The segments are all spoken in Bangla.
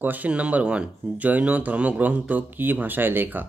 কোশ্চেন নাম্বার ওয়ান জৈন ধর্মগ্রন্থ কি ভাষায় লেখা?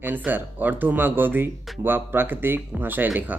অ্যান্সার অর্ধমাগধী বা প্রাকৃতিক ভাষায় লেখা।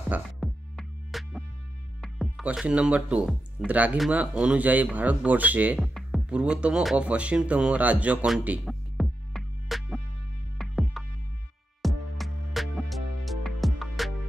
কোশ্চেন নাম্বার টু দ্রাঘিমা অনুযায়ী ভারতবর্ষে পূর্বতম ও পশ্চিমতম রাজ্য কোনটি?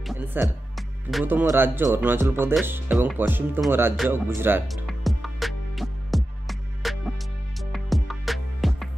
অ্যান্সার পূর্বতম রাজ্য অরুণাচল প্রদেশ এবং পশ্চিমতম রাজ্য গুজরাট।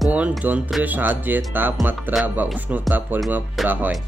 কোন যন্ত্রের সাহায্যে তাপমাত্রা বা উষ্ণতা পরিমাপ করা হয়?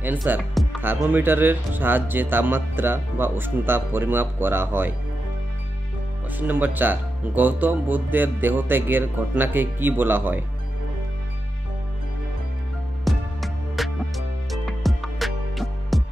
অ্যান্সার, থার্মোমিটারের সাহায্যে তাপমাত্রা বা উষ্ণতা পরিমাপ করা হয়। কোশ্চেন নম্বর চার, গৌতম বুদ্ধের দেহত্যাগের ঘটনাকে কি বলা হয়?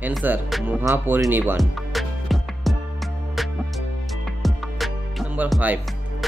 অ্যান্সার মহাপরিনির্বাণ নাম্বার ফাইভ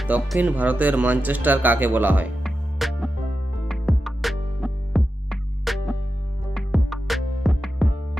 দক্ষিণ ভারতের ম্যানচেস্টার কাকে বলা হয়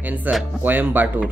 answer Coimbatore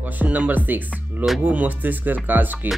question number six লঘু মস্তিষ্কের কাজ কি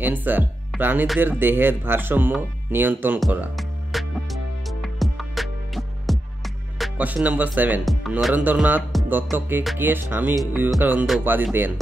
অ্যান্সার প্রাণীদের দেহের ভারসাম্য নিয়ন্ত্রণ করা। কোশ্চেন নম্বর সেভেন নরেন্দ্রনাথ দত্তকে কে স্বামী বিবেকানন্দ উপাধি দেন?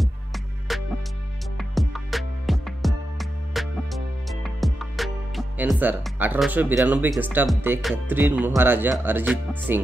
অ্যান্সার আঠারোশো বিরানব্বই খ্রিস্টাব্দে ক্ষত্রির মহারাজা Arijit Singh.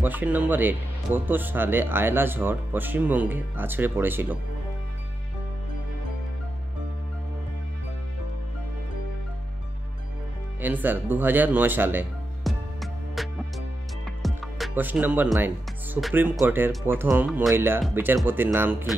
Question number eight কত সালে আয়লা ঝড় পশ্চিমবঙ্গে আছড়ে পড়েছিল? অ্যান্সার দু সালে। কোশ্চেন নম্বর নাইন সুপ্রিম কোর্টের প্রথম মহিলা বিচারপতির নাম কি?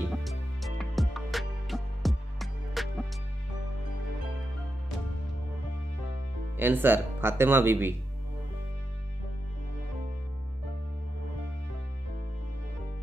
অ্যান্সার ফাতেমা বিবি।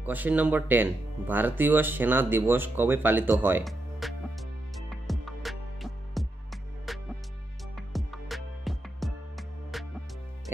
কোশ্চেন নম্বর টেন ভারতীয় সেনা দিবস কবে পালিত হয়?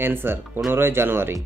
অ্যান্সার পনেরোই জানুয়ারি।